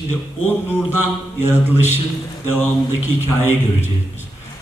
Şimdi o nurdan yaratılışın devamındaki hikayeyi göreceğiz.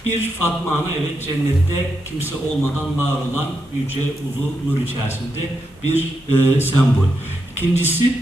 Bir Fatma Ana evet cennette kimse olmadan var olan yüce ulu nur içerisinde bir e, sembol. İkincisi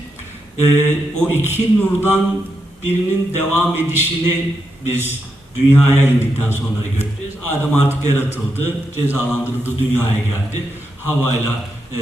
e, o iki nurdan birinin devam edişini biz dünyaya indikten sonra göreceğiz. Adem artık yaratıldı, cezalandırıldı, dünyaya geldi. Havayla e,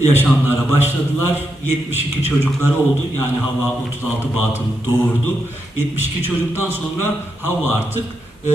yaşamlara başladılar. 72 çocukları oldu. Yani Hava 36 batın doğurdu. 72 çocuktan sonra Hava artık e,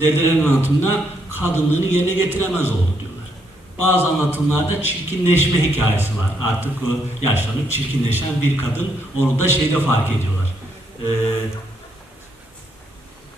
dedelerin anlatımına kadınlığını yerine getiremez oldu diyorlar. Bazı anlatımlarda çirkinleşme hikayesi var. Artık o yaşlanıp çirkinleşen bir kadın. Onu da şeyde fark ediyorlar. E,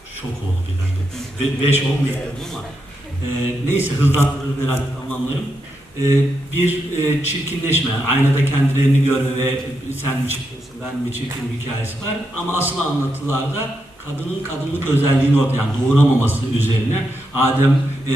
şok oldu birden. 5 olmayayım ama. E, neyse hızlandırırım herhalde tamamlarım. E, bir e, çirkinleşme, aynada kendilerini görme ve sen mi çirkinsin, ben mi çirkin hikayesi var. Ama asıl anlatılarda kadının kadınlık özelliğini ortaya, yani doğuramaması üzerine Adem e,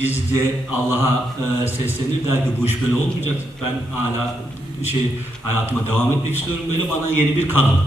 gizlice Allah'a e, seslenir der ki bu iş böyle olmayacak. Ben hala şey hayatıma devam etmek istiyorum böyle bana yeni bir kadın.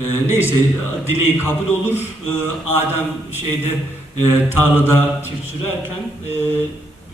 E, neyse dileği kabul olur. E, Adem şeyde e, tarlada çift sürerken e,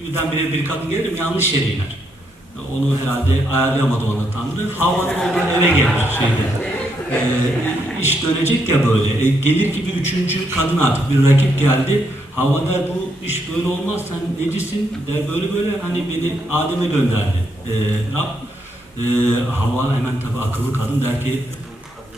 birdenbire bir kadın gelir yanlış yere iner. Onu herhalde ayarlayamadı ona Tanrı. Havva'nın olduğu eve gelir şeyde. E, iş dönecek ya böyle. E, gelir gibi üçüncü kadın artık bir rakip geldi. Havva der bu iş böyle olmaz sen necisin der böyle böyle hani beni Adem'e gönderdi e, Rab. E, Havva hemen tabi akıllı kadın der ki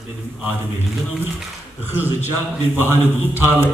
benim Adem elimden alır. Hızlıca bir bahane bulup tarla.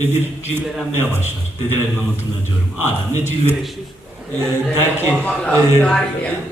Ve bir cilvelenmeye başlar. Dedelerin anlatımında diyorum. Adem ne cilveleşir? E, der ki e,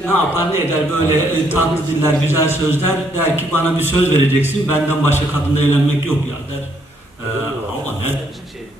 ne yapar ne eder böyle e, tatlı diller, güzel sözler der ki bana bir söz vereceksin benden başka kadınla evlenmek yok ya der. E, ama nereden,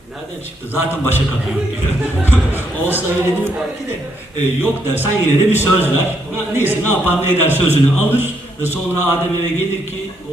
nereden çıktı? Zaten başka kadın yok diyor. Olsa öyle değil? Belki de e, yok der. Sen yine de bir söz ver. Neyse ne yapar ne eder sözünü alır. Ve sonra Adem eve gelir ki o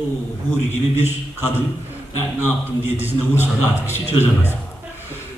Huri gibi bir kadın ben ne yaptım diye dizine vursa da artık işi çözemez.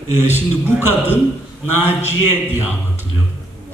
E, şimdi bu kadın Naciye diye anlatılıyor.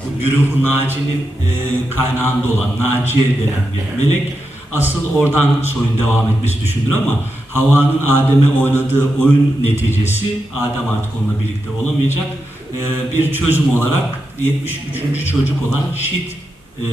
Bu güruh Naci'nin e, kaynağında olan Naciye denen bir melek. Asıl oradan soyun devam etmesi düşünülür ama Havva'nın Adem'e oynadığı oyun neticesi Adem artık onunla birlikte olamayacak. E, bir çözüm olarak 73. çocuk olan Şit e,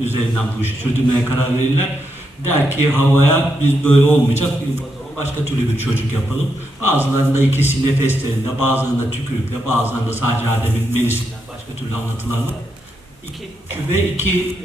üzerinden bu işi çözülmeye karar verirler. Der ki Havva'ya biz böyle olmayacak, başka türlü bir çocuk yapalım. Bazılarında ikisi nefeslerinde, bazılarında tükürükle, bazılarında sadece Adem'in menisinden başka türlü anlatılarla iki kübe iki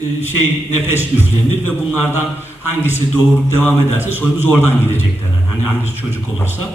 e, e, şey nefes üflenir ve bunlardan hangisi doğru devam ederse soyumuz oradan gidecek derler. Hani hangisi çocuk olursa.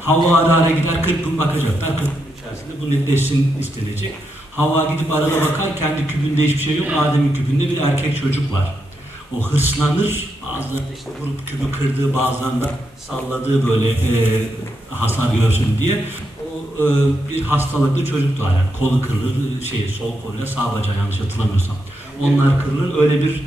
Havva ara ara gider 40 gün bakacaklar. 40 gün içerisinde bu nefesin istenecek. Havva gidip arada bakar kendi kübünde hiçbir şey yok. Adem'in kübünde bir erkek çocuk var. O hırslanır. Bazılarında işte vurup kübü kırdığı, bazılarında salladığı böyle e, hasar görsün diye. O e, bir hastalıklı çocuk doğar. Yani kolu kırılır, şey sol koluyla sağ bacağı yanlış hatırlamıyorsam. Onlar kırılır. Öyle bir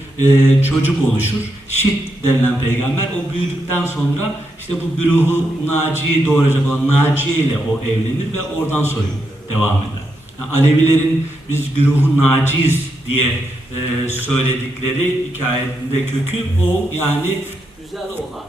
e, çocuk oluşur. Şit denilen peygamber o büyüdükten sonra işte bu güruhu Naci'yi doğuracak olan Naciye ile o evlenir ve oradan soyun devam eder. Yani Alevilerin biz güruhu naciz diye e, söyledikleri hikayede kökü o yani güzel olan,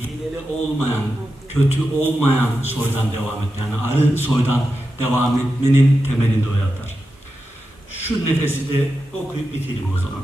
hileli olmayan, kötü olmayan soydan devam et. Yani arı soydan devam etmenin temelinde o yatar. Şu nefesi de okuyup bitirelim o zaman.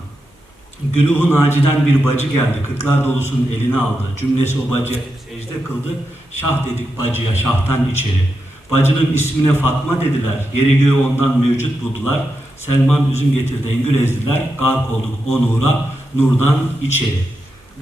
Güluhu Naci'den bir bacı geldi, kırklar dolusunun eline aldı. Cümlesi o bacıya secde kıldı. Şah dedik bacıya, şahtan içeri. Bacının ismine Fatma dediler. Yeri göğü ondan mevcut buldular. Selman üzüm getirdi, engül ezdiler. Gark olduk o nura, nurdan içeri.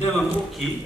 Devam o ki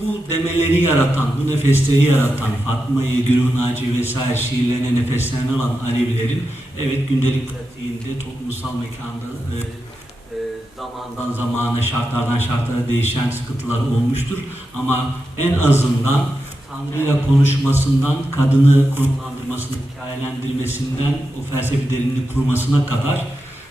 bu demeleri yaratan, bu nefesleri yaratan Fatma'yı, Gülü Naci vesaire şiirlerine nefeslerini alan Alevilerin evet gündelik pratiğinde toplumsal mekanda e, e, zamandan zamana, şartlardan şartlara değişen sıkıntılar olmuştur. Ama en azından Tanrı'yla konuşmasından, kadını konumlandırmasına, hikayelendirmesinden, o felsefi derinlik kurmasına kadar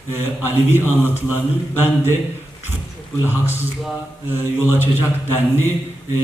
e, Alevi anlatılarının ben de çok çok böyle haksızlığa e, yol açacak denli e,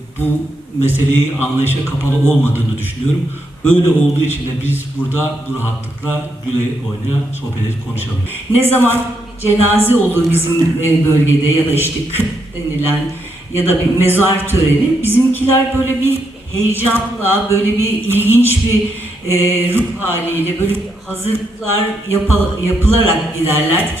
bu meseleyi anlayışa kapalı olmadığını düşünüyorum. Öyle olduğu için de biz burada bu rahatlıkla güle oynaya sohbet edip konuşalım. Ne zaman cenaze olur bizim e, bölgede ya da işte kıt denilen ya da bir mezar töreni. Bizimkiler böyle bir heyecanla, böyle bir ilginç bir e, ruh haliyle böyle hazırlıklar yapı- yapılarak giderler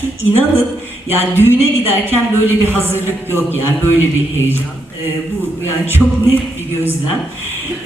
ki inanın yani düğüne giderken böyle bir hazırlık yok yani böyle bir heyecan. E, bu yani çok net bir gözlem.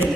E,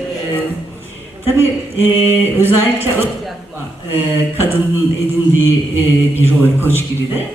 tabii e, özellikle ot yakma e, kadının edindiği e, bir rol Koçgiri'de.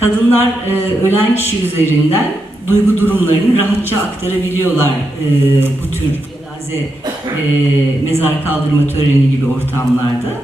Kadınlar e, ölen kişi üzerinden duygu durumlarını rahatça aktarabiliyorlar e, bu tür cenaze e, mezar kaldırma töreni gibi ortamlarda.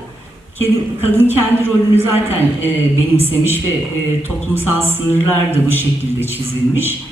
Kadın kendi rolünü zaten e, benimsemiş ve e, toplumsal sınırlar da bu şekilde çizilmiş.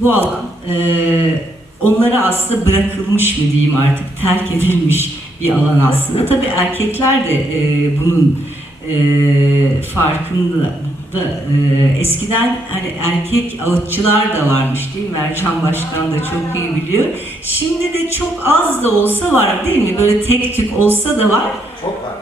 Bu alan e, onlara aslında bırakılmış mı diyeyim artık terk edilmiş bir alan aslında. Tabii erkekler de e, bunun e, farkında da e, eskiden hani erkek ağıtçılar da varmış değil mi? Ercan Başkan da çok iyi biliyor. Şimdi de çok az da olsa var değil mi? Böyle tek tük olsa da var. Çok var.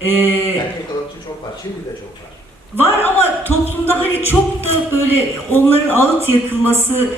E, Erkek alıcı çok var. Şimdi de çok var. var ama toplumda hani çok da böyle onların ağıt yakılması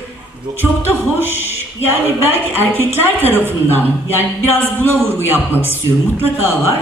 çok da hoş. Yani belki erkekler tarafından yani biraz buna vurgu yapmak istiyorum. Mutlaka var.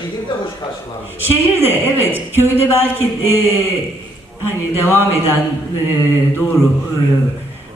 Şehirde hoş karşılanmıyor. Şehirde evet köyde belki e, hani devam eden e, doğru e,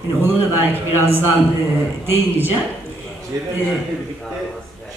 hani ona da belki birazdan e, değineceğim. Çevrelerle birlikte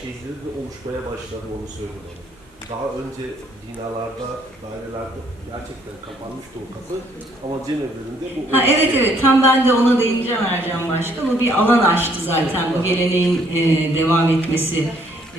şehirleri de oluşmaya başladı onu söyleyeyim. Daha önce binalarda, dairelerde gerçekten kapanmıştı o kapı ama Cenevlerinde bu Ha evet evet tam ben de ona değineceğim Ercan Başkan. O bir alan açtı zaten bu geleneğin e, devam etmesi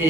e,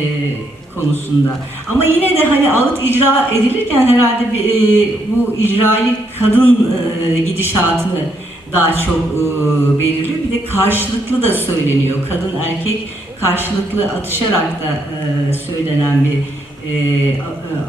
konusunda. Ama yine de hani ağıt icra edilirken herhalde bir, e, bu icrayı kadın e, gidişatını daha çok e, belirliyor. Bir de karşılıklı da söyleniyor. Kadın erkek karşılıklı atışarak da e, söylenen bir e,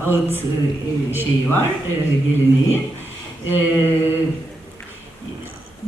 ağıt e, şeyi var, e, geleneği. E,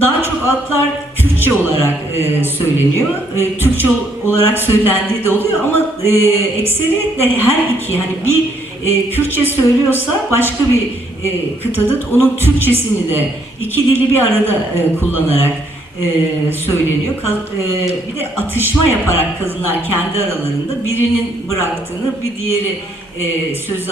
daha çok adlar Kürtçe olarak e, söyleniyor. E, Türkçe ol- olarak söylendiği de oluyor ama e, ekseriyetle her iki hani bir e, Kürtçe söylüyorsa başka bir e, kıtada onun Türkçesini de iki dili bir arada e, kullanarak e, söyleniyor. Ka- e, bir de atışma yaparak kadınlar kendi aralarında birinin bıraktığını bir diğeri e, sözü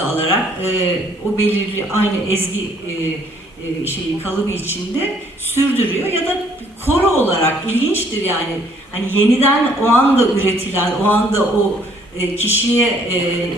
alarak e, o belirli aynı ezgi e, e, kalıbı içinde sürdürüyor ya da koro olarak ilginçtir yani hani yeniden o anda üretilen o anda o e, kişiye e,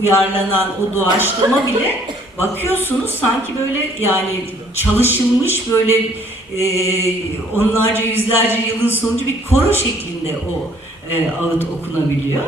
uyarlanan o doğaçlama bile bakıyorsunuz sanki böyle yani çalışılmış böyle e, onlarca yüzlerce yılın sonucu bir koro şeklinde o e, ağıt okunabiliyor.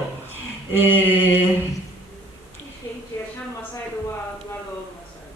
E, Keşke hiç yaşanmasaydı o ağıtlar da olmasaydı.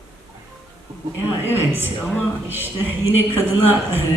Ya evet ama işte yine kadına e,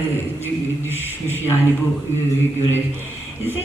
dü- düşmüş yani bu e, görev.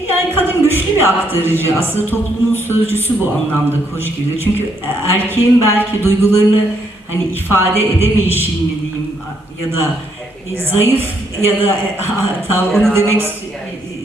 Yani kadın güçlü bir aktarıcı. Aslında toplumun sözcüsü bu anlamda Koçgir'de. Çünkü erkeğin belki duygularını hani ifade edemeyişini diyeyim ya da e, zayıf ya da e, tam onu demek ist-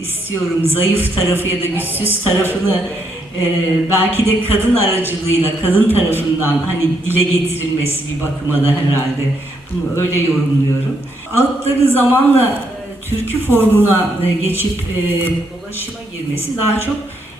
istiyorum. Zayıf tarafı ya da güçsüz tarafını e, belki de kadın aracılığıyla kadın tarafından hani dile getirilmesi bir bakıma da herhalde bunu öyle yorumluyorum. Ağıtların zamanla e, türkü formuna e, geçip e, dolaşıma girmesi daha çok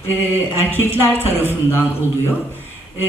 e, erkekler tarafından oluyor. E,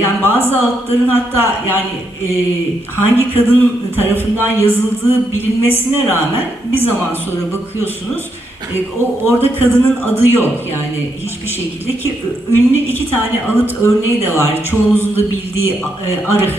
yani bazı ağıtların hatta yani e, hangi kadın tarafından yazıldığı bilinmesine rağmen bir zaman sonra bakıyorsunuz e, o orada kadının adı yok yani hiçbir şekilde ki ünlü iki tane ağıt örneği de var. Çoğunuzun da bildiği e, arık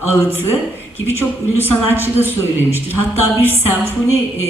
ağıtı ki birçok ünlü sanatçı da söylemiştir. Hatta bir senfoni e,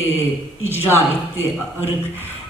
icra etti arık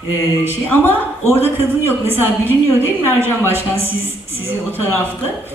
e, şey ama orada kadın yok. Mesela biliniyor değil mi Ercan Başkan siz sizin o tarafta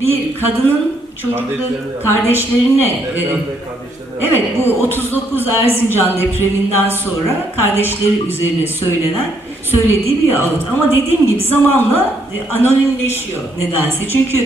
bir kadının çocukları Kardeşlerine- kardeşlerine e, kardeşlerine Evet bu 39 Erzincan depreminden sonra kardeşleri üzerine söylenen söylediği bir ağıt. Ama dediğim gibi zamanla e, anonimleşiyor nedense. Çünkü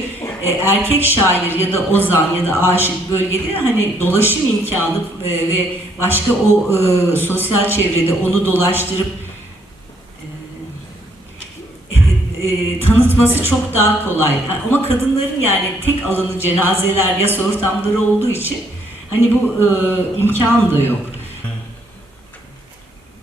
e, erkek şair ya da ozan ya da aşık bölgede hani dolaşım imkanı e, ve başka o e, sosyal çevrede onu dolaştırıp e, e, tanıtması çok daha kolay. Ama kadınların yani tek alanı cenazeler, yas ortamları olduğu için Hani bu e, imkan da yok.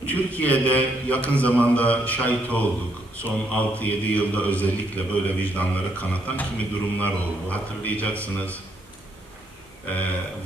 Türkiye'de yakın zamanda şahit olduk. Son 6-7 yılda özellikle böyle vicdanları kanatan kimi durumlar oldu. Hatırlayacaksınız. Ee,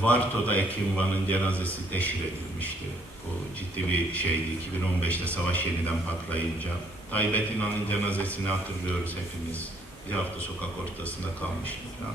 Varto'da Ekim Van'ın cenazesi teşhir edilmişti. Bu ciddi bir şeydi. 2015'te savaş yeniden patlayınca. Tayyip İnan'ın cenazesini hatırlıyoruz hepimiz. Bir hafta sokak ortasında kalmıştı falan.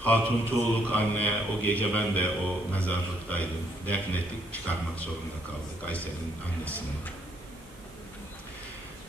Hatun Tuğluk anne o gece ben de o mezarlıktaydım. Defnettik çıkarmak zorunda kaldık Aysel'in annesini.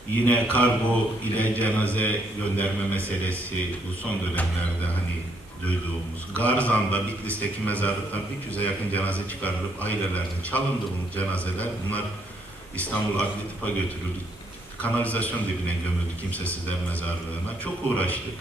Yine kargo ile cenaze gönderme meselesi bu son dönemlerde hani duyduğumuz. Garzan'da Bitlis'teki mezarlıktan 300'e yakın cenaze çıkarılıp ailelerden çalındı bu cenazeler. Bunlar İstanbul Adli Tıp'a götürüldü. Kanalizasyon dibine gömüldü kimsesizler mezarlığına. Çok uğraştık.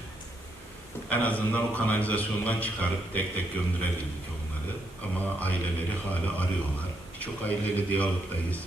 En azından o kanalizasyondan çıkarıp tek tek gömdürebildik onları. Ama aileleri hala arıyorlar. Birçok aileyle diyalogdayız.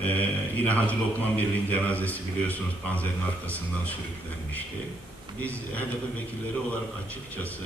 Ee, yine Hacı Lokman Birliği'nin cenazesi biliyorsunuz panzerin arkasından sürüklenmişti. Biz HDP vekilleri olarak açıkçası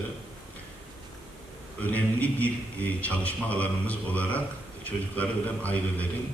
önemli bir e, çalışma alanımız olarak çocukları ölen ailelerin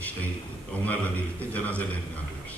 işte onlarla birlikte cenazelerini arıyoruz.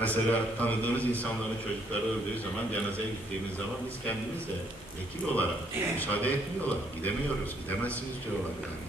Mesela tanıdığımız insanların çocukları öldüğü zaman cenazeye gittiğimiz zaman biz kendimiz de vekil olarak müsaade etmiyorlar. Gidemiyoruz, gidemezsiniz diyorlar yani.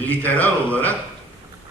Literal olarak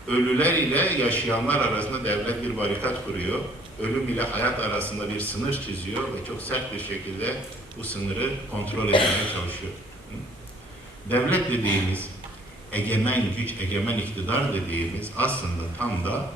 ölüler ile yaşayanlar arasında devlet bir barikat kuruyor. Ölüm ile hayat arasında bir sınır çiziyor ve çok sert bir şekilde bu sınırı kontrol etmeye çalışıyor. Devlet dediğimiz egemen güç, egemen iktidar dediğimiz aslında tam da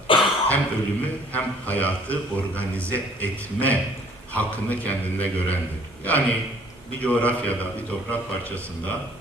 hem ölümü hem hayatı organize etme hakkını kendinde görendir. Yani bir coğrafyada, bir toprak parçasında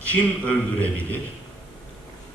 kim öldürebilir?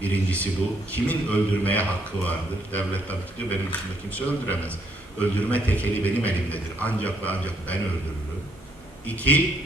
Birincisi bu. Kimin öldürmeye hakkı vardır? Devlet tabii ki diyor benim dışında kimse öldüremez. Öldürme tekeli benim elimdedir. Ancak ve ancak ben öldürürüm. İki,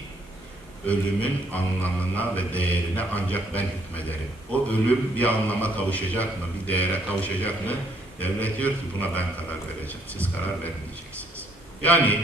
ölümün anlamına ve değerine ancak ben hükmederim. O ölüm bir anlama kavuşacak mı, bir değere kavuşacak mı? Devlet diyor ki buna ben karar vereceğim. Siz karar vermeyeceksiniz. Yani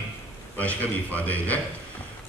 başka bir ifadeyle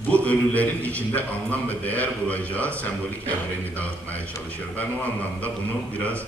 bu ölülerin içinde anlam ve değer bulacağı sembolik evreni dağıtmaya çalışıyor. Ben o anlamda bunu biraz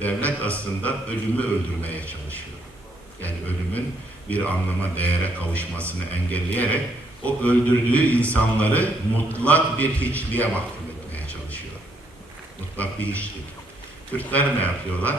devlet aslında ölümü öldürmeye çalışıyor. Yani ölümün bir anlama, değere kavuşmasını engelleyerek o öldürdüğü insanları mutlak bir hiçliğe mahkum etmeye çalışıyor. Mutlak bir hiçlik. Kürtler ne yapıyorlar?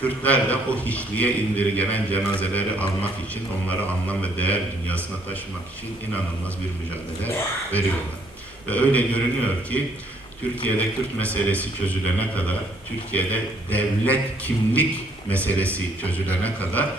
Kürtler de o hiçliğe indirgenen cenazeleri almak için, onları anlam ve değer dünyasına taşımak için inanılmaz bir mücadele veriyorlar. Ve öyle görünüyor ki Türkiye'de Kürt meselesi çözülene kadar, Türkiye'de devlet kimlik meselesi çözülene kadar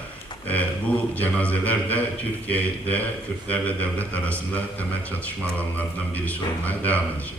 bu cenazeler de Türkiye'de Kürtlerle devlet arasında temel çatışma alanlarından birisi olmaya devam edecek.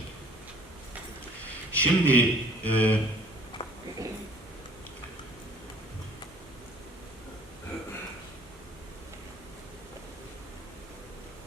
Şimdi e,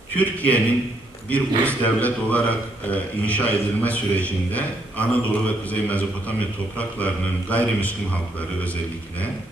Türkiye'nin bir ulus devlet olarak e, inşa edilme sürecinde Anadolu ve Kuzey Mezopotamya topraklarının gayrimüslim halkları özellikle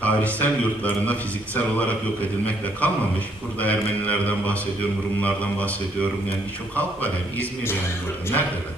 tarihsel yurtlarında fiziksel olarak yok edilmekle kalmamış. Burada Ermenilerden bahsediyorum, Rumlardan bahsediyorum. Yani birçok halk var yani İzmir yani burada. Neredeler?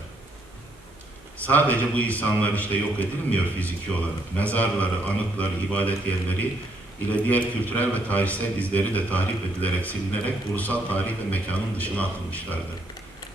Sadece bu insanlar işte yok edilmiyor fiziki olarak. Mezarları, anıtları, ibadet yerleri ile diğer kültürel ve tarihsel izleri de tahrip edilerek, silinerek ulusal tarih ve mekanın dışına atılmışlardır.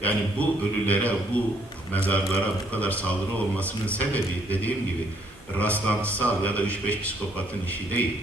Yani bu ölülere, bu mezarlara bu kadar saldırı olmasının sebebi dediğim gibi rastlantısal ya da 3-5 psikopatın işi değil.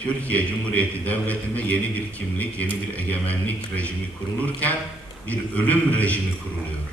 Türkiye Cumhuriyeti Devleti'nde yeni bir kimlik, yeni bir egemenlik rejimi kurulurken bir ölüm rejimi kuruluyor.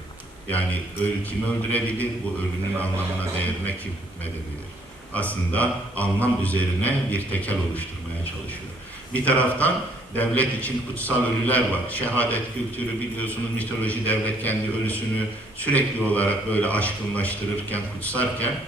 Yani ölü kimi öldürebilir, bu ölünün anlamına değerine kim hükmedebilir? Aslında anlam üzerine bir tekel oluşturmaya çalışıyor. Bir taraftan devlet için kutsal ölüler var. Şehadet kültürü biliyorsunuz mitoloji devlet kendi ölüsünü sürekli olarak böyle aşkınlaştırırken, kutsarken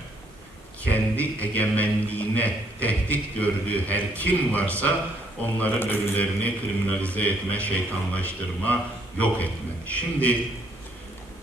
kendi egemenliğine tehdit gördüğü her kim varsa onların ölülerini kriminalize etme, şeytanlaştırma, yok etme. Şimdi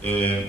e,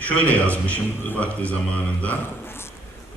şöyle yazmışım vakti zamanında.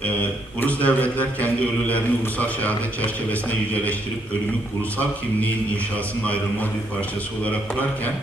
E, ulus devletler kendi ölülerini ulusal şehadet çerçevesine yüceleştirip ölümü ulusal kimliğin inşasının ayrılmaz bir parçası olarak kurarken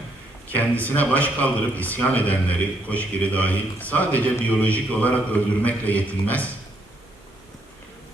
kendisine baş kaldırıp isyan edenleri, Koşgiri dahil, sadece biyolojik olarak öldürmekle yetinmez,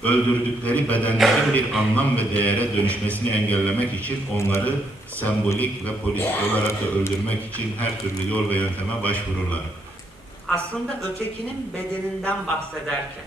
öldürdükleri bedenlerin bir anlam ve değere dönüşmesini engellemek için onları sembolik ve politik olarak da öldürmek için her türlü yol ve yönteme başvururlar. aslında ötekinin bedeninden bahsederken,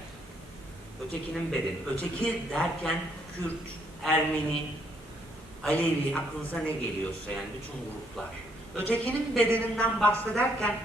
ötekinin bedeni, öteki derken Kürt, Ermeni, Alevi, aklınıza ne geliyorsa yani bütün gruplar. Ötekinin bedeninden bahsederken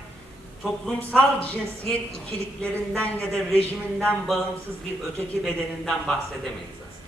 toplumsal cinsiyet ikiliklerinden ya da rejiminden bağımsız bir öteki bedeninden bahsedemeyiz aslında.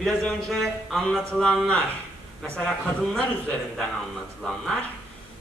Biraz önce anlatılanlar, mesela kadınlar üzerinden anlatılanlar,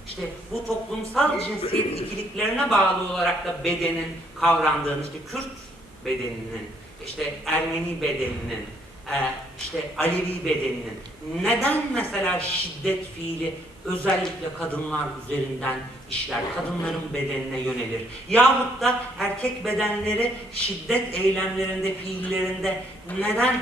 işte bu toplumsal cinsiyet ikiliklerine bağlı olarak da bedenin kavrandığını, işte Kürt bedeninin, işte Ermeni bedeninin, e, işte Alevi bedeninin neden mesela şiddet fiili özellikle kadınlar üzerinden işler, kadınların bedenine yönelir. Yahut da erkek bedenleri şiddet eylemlerinde, fiillerinde neden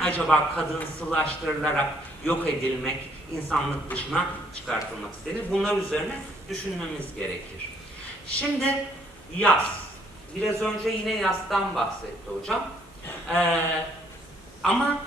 acaba kadınsılaştırılarak yok edilmek, insanlık dışına çıkartılmak istenir? Bunlar üzerine düşünmemiz gerekir. Şimdi yas. Biraz önce yine yastan bahsetti hocam. Ee, ama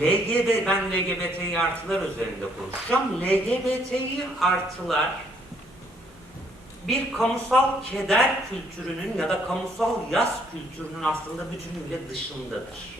LGBT, ben LGBTİ artılar üzerinde konuşacağım. LGBTİ artılar bir kamusal keder kültürünün ya da kamusal yas kültürünün aslında bütünüyle dışındadır.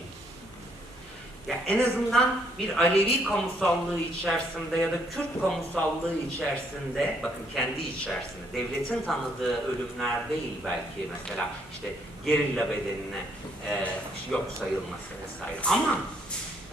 Ya en azından bir Alevi kamusallığı içerisinde ya da Kürt kamusallığı içerisinde, bakın kendi içerisinde, devletin tanıdığı ölümler değil belki mesela işte gerilla bedenine e, yok sayılması vesaire. Ama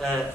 e,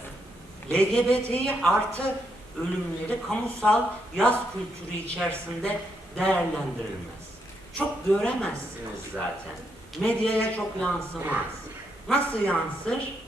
LGBT'yi artı ölümleri kamusal yaz kültürü içerisinde değerlendirilmez. Çok göremezsiniz zaten. Medyaya çok yansımaz. Nasıl yansır?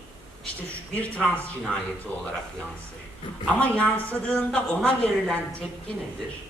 İşte bir trans cinayeti olarak yansır. Ama yansıdığında ona verilen tepki nedir?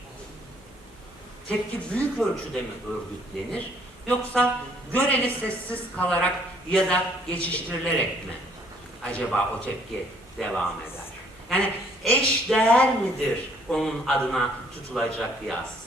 Tepki büyük ölçüde mi örgütlenir? Yoksa göreli sessiz kalarak ya da geçiştirilerek mi acaba o tepki devam eder? Yani eş değer midir onun adına tutulacak yaz?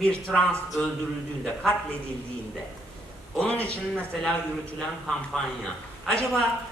Bir trans öldürüldüğünde, katledildiğinde onun için mesela yürütülen kampanya acaba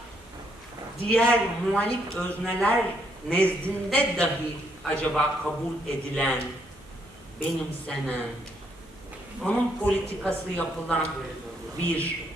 diğer muhalif özneler nezdinde dahi acaba kabul edilen, benimsenen, onun politikası yapılan bir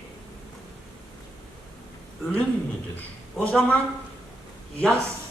ölüm müdür? O zaman yas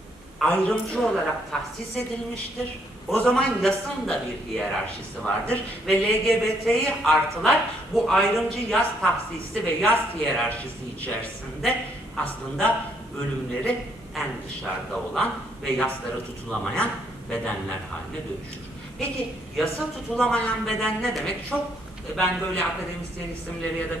ayrımcı olarak tahsis edilmiştir. O zaman yasın da bir hiyerarşisi vardır ve LGBT'yi artılar bu ayrımcı yas tahsisi ve yas hiyerarşisi içerisinde aslında ölümleri en dışarıda olan ve yaslara tutulamayan bedenler haline dönüşür. Peki yasa tutulamayan beden ne demek? Çok ben böyle akademisyen isimleri ya da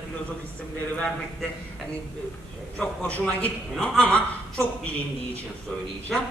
filozof isimleri vermekte hani e, çok hoşuma gitmiyor ama çok bilindiği için söyleyeceğim.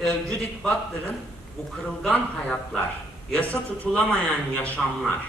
Ee, Judith Butler'ın bu kırılgan hayatlar, yasa tutulamayan yaşamlar.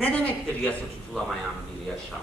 Ne demektir yasa tutulamayan bir yaşam?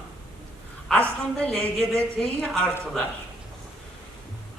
Aslında LGBTİ artılar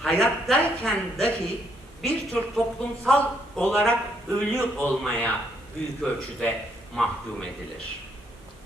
hayattayken dahi bir tür toplumsal olarak ölü olmaya büyük ölçüde mahkum edilir.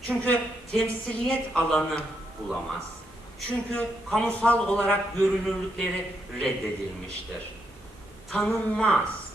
Çünkü temsiliyet alanı bulamaz. Çünkü kamusal olarak görünürlükleri reddedilmiştir. Tanınmaz.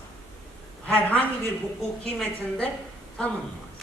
Herhangi bir hukuki metinde tanınmaz.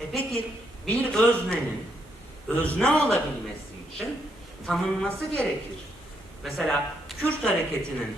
E peki bir öznenin özne olabilmesi için tanınması gerekir. Mesela Kürt hareketinin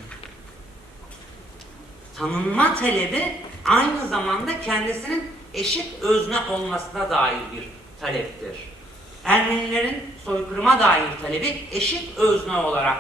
tanınma talebi aynı zamanda kendisinin eşit özne olmasına dair bir taleptir. Ermenilerin soykırıma dair talebi eşit özne olarak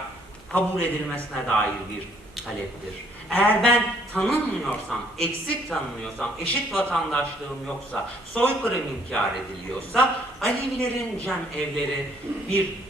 kabul edilmesine dair bir taleptir. Eğer ben tanınmıyorsam, eksik tanınıyorsam, eşit vatandaşlığım yoksa, soykırım inkar ediliyorsa, Alevilerin cem evleri bir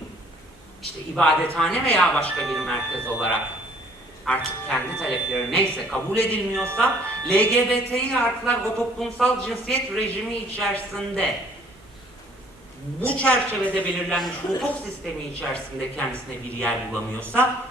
işte ibadethane veya başka bir merkez olarak artık kendi talepleri neyse kabul edilmiyorsa LGBTİ artılar o toplumsal cinsiyet rejimi içerisinde bu çerçevede belirlenmiş hukuk sistemi içerisinde kendisine bir yer bulamıyorsa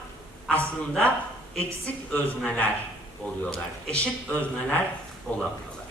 aslında eksik özneler oluyorlar. Eşit özneler olamıyorlar.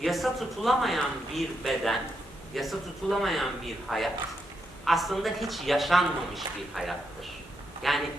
Yasa tutulamayan bir beden, yasa tutulamayan bir hayat aslında hiç yaşanmamış bir hayattır. Yani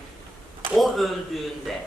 o öldüğünde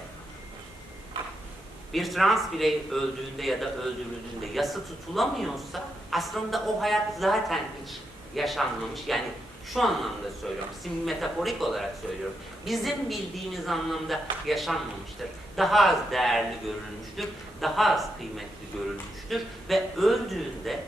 bir trans birey öldüğünde ya da öldürüldüğünde yasa tutulamıyorsa aslında o hayat zaten hiç yaşanmamış. Yani şu anlamda söylüyorum, sim metaforik olarak söylüyorum. Bizim bildiğimiz anlamda yaşanmamıştır. Daha az değerli görülmüştür, daha az kıymetli görülmüştür ve öldüğünde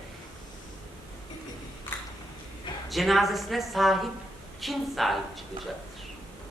cenazesine sahip kim sahip çıkacak?